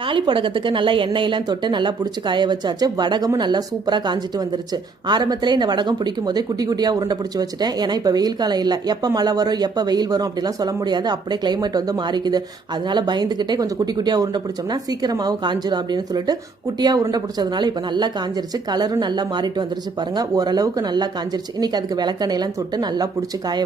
தாலி புடகத்துக்கு நல்லா எண்ணெயெல்லாம் தொட்டு நல்லா பிடிச்சி காய வச்சாச்சு. வடகமும் நல்லா சூப்பராக காஞ்சிட்டு வந்துருச்சு. ஆரம்பத்திலே இந்த வடகம் பிடிக்கும் போதே குட்டி குட்டியாக உருண்டை பிடிச்சி வச்சுட்டேன். ஏன்னா இப்போ வெயில் காலம் இல்லை. எப்போ மழை வரும் எப்போ வெயில் வரும் அப்படிலாம் சொல்ல முடியாது. அப்படியே கிளைமேட் வந்து மாறிக்குது. அதனால பயந்துக்கிட்டே கொஞ்சம் குட்டி குட்டியாக உருண்டை பிடிச்சோம்னா சீக்கிரமாகவும் காஞ்சிரும் அப்படின்னு சொல்லிட்டு குட்டியாக உருண்டை பிடிச்சதுனால இப்போ நல்லா காஞ்சிருச்சு. கலரும் நல்லா மாறிட்டு வந்துருச்சு பாருங்கள் ஓரளவுக்கு நல்லா காஞ்சிருச்சு. இன்னைக்கு அதுக்கு விளக்கெண்ணெயெல்லாம் தொட்டு நல்லா பிடிச்சி காய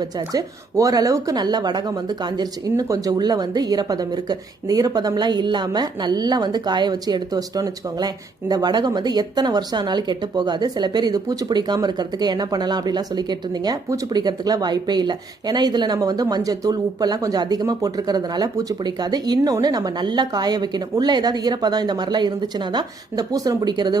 வச்சாச்சு. ஓரளவுக்கு நல்லா வடகம் வந்து காஞ்சிருச்சு. இன்னும் கொஞ்சம் உள்ளே வந்து ஈரப்பதம் இருக்குது இந்த ஈரப்பதம்லாம் இல்லாமல் நல்லா வந்து காய வச்சு எடுத்து வச்சிட்டோம்னு வச்சுக்கோங்களேன். இந்த வடகம் வந்து எத்தனை வருஷம் ஆனாலும் கெட்டு போகாது. சில பேர் இது பூச்சி பிடிக்காம இருக்கிறதுக்கு என்ன பண்ணலாம் அப்படிலாம் சொல்லி கேட்டிருந்தீங்க. பூச்சி பிடிக்கிறதுக்குலாம் வாய்ப்பே இல்லை. ஏன்னா இதில் நம்ம வந்து மஞ்சத்தூள் உப்பெல்லாம் கொஞ்சம் அதிகமாக போட்டிருக்கிறதுனால பூச்சி பிடிக்காது. இன்னொன்று நம்ம நல்லா காய வைக்கணும். உள்ள ஏதாவது ஈரப்பதம் இந்த மாதிரிலாம் இருந்துச்சுன்னா தான் இந்த பூசணம் பிடிக்கிறது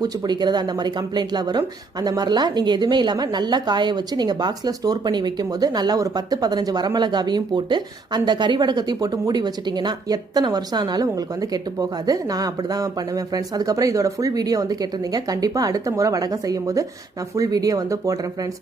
பூச்சி பிடிக்கிறது அந்த மாதிரி கம்ப்ளைண்ட்லாம் வரும். அந்த மாதிரிலாம் நீங்கள் எதுவுமே இல்லாமல் நல்லா காய வச்சு நீங்கள் பாக்ஸில் ஸ்டோர் பண்ணி வைக்கும்போது நல்லா ஒரு பத்து பதினஞ்சு வரமிளகாவையும் போட்டு அந்த கறிவடகத்தையும் போட்டு மூடி வச்சிட்டிங்கன்னா எத்தனை வருஷம் ஆனாலும் உங்களுக்கு வந்து கெட்டு போகாது. நான் அப்படிதான் பண்ணுவேன் ஃப்ரெண்ட்ஸ் அதுக்கப்புறம் இதோட ஃபுல் வீடியோ வந்து கேட்டிருந்தீங்க. கண்டிப்பாக அடுத்த முறை வடகம் செய்யும் போது நான் ஃபுல் வீடியோ வந்து போடுறேன் ஃப்ரெண்ட்ஸ்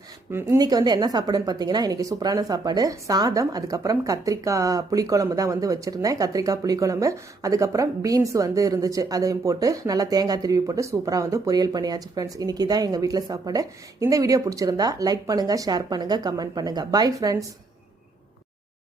இன்றைக்கி வந்து என்ன சாப்பாடுன்னு பார்த்தீங்கன்னா இன்றைக்கி சூப்பரான சாப்பாடு. சாதம் அதுக்கப்புறம் கத்திரிக்காய் புளிக்குழம்பு தான் வந்து வச்சுருந்தேன். கத்திரிக்காய் புளிக்குழம்பு அதுக்கப்புறம் பீன்ஸ் வந்து இருந்துச்சு. அதையும் போட்டு நல்லா தேங்காய் திருவி போட்டு சூப்பராக வந்து பொரியல் பண்ணியாச்சு ஃப்ரெண்ட்ஸ் இன்னைக்கு தான் எங்கள் வீட்டில் சாப்பாடு. இந்த வீடியோ பிடிச்சிருந்தா லைக் பண்ணுங்க ஷேர் பண்ணுங்க கமெண்ட் பண்ணுங்கள் பை ஃப்ரெண்ட்ஸ்